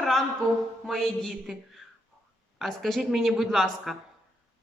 Ранку, мої діти. А скажіть мені, будь ласка,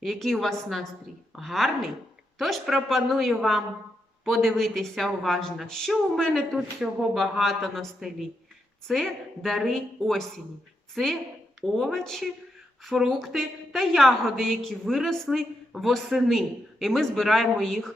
який у вас настрій? Гарний? Тож пропоную вам подивитися уважно, що у мене тут всього багато на столі. Це дари осені, це овочі, фрукти та ягоди, які виросли восени. І ми збираємо їх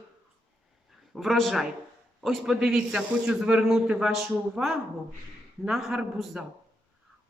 врожай. Ось подивіться, хочу звернути вашу увагу на гарбуза.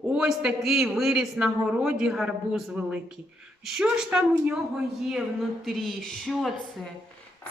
Ось такий виріс на городі гарбуз великий. Що ж там у нього є внутрі? Що це?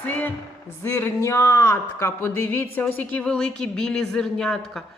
Це зернятка. Подивіться, ось які великі білі зернятка.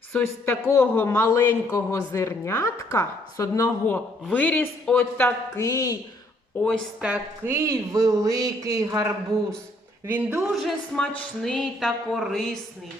З ось такого маленького зернятка з одного виріс отакий, ось такий великий гарбуз. Він дуже смачний та корисний.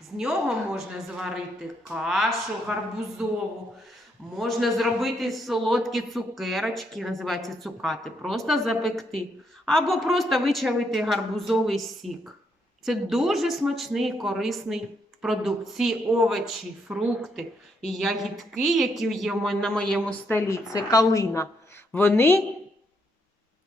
З нього можна зварити кашу гарбузову, можна зробити солодкі цукерочки, називаються цукати, просто запекти, або просто вичавити гарбузовий сік. Це дуже смачний корисний продукт. Ці овочі, фрукти і ягідки, які є на моєму столі, це калина. Вони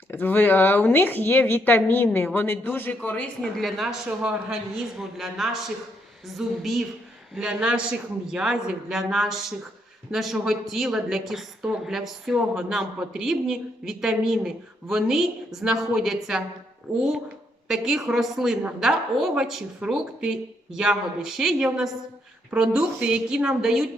в- е, у них є вітаміни, вони дуже корисні для нашого організму, для наших зубів, для наших м'язів, для наших, нашого тіла, для кісток, для всього нам потрібні вітаміни. Вони знаходяться у таких рослинах, да? овочі, фрукти, ягоди. Ще є у нас продукти, які нам дають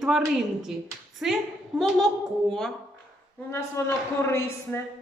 тваринки. Це молоко. У нас воно корисне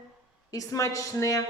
і смачне.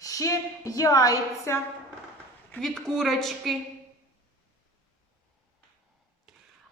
Ще яйця від курочки.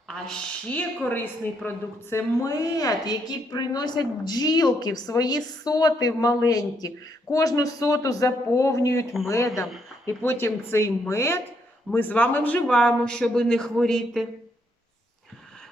А ще корисний продукт це мед, який приносять бджілки в свої соти маленькі. Кожну соту заповнюють медом. І потім цей мед ми з вами вживаємо, щоб не хворіти.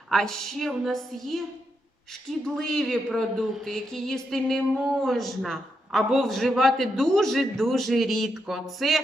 А ще в нас є шкідливі продукти, які їсти не можна, або вживати дуже-дуже рідко. Це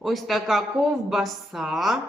ось така ковбаса.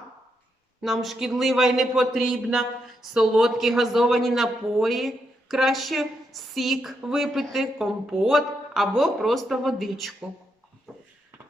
Нам шкідлива і не потрібна. Солодкі газовані напої. Краще сік випити, компот або просто водичку.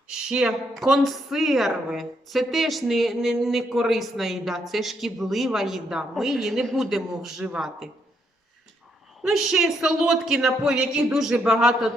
Ще консерви. Це теж не, не, не корисна їда, це шкідлива їда. Ми її не будемо вживати. Ну, ще солодкі напої, в яких дуже багато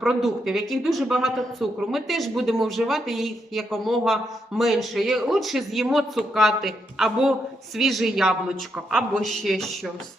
продуктів, в яких дуже багато цукру. Ми теж будемо вживати їх якомога менше. Лучше з'їмо цукати або свіже яблучко, або ще щось.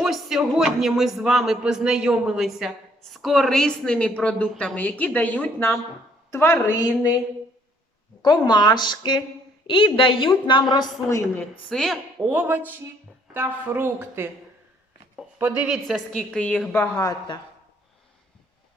Ось сьогодні ми з вами познайомилися з корисними продуктами, які дають нам тварини, комашки і дають нам рослини. Це овочі та фрукти. Подивіться, скільки їх багато.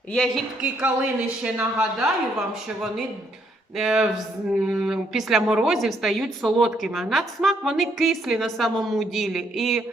Ягідки калини ще нагадаю вам, що вони е, після морозів стають солодкими. На смак вони кислі на самому ділі. І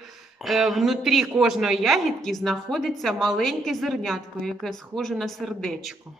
е, внутрі кожної ягідки знаходиться маленьке зернятко, яке схоже на сердечко.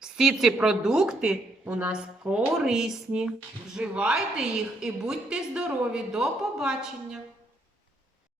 Всі ці продукти у нас корисні. Вживайте їх і будьте здорові. До побачення!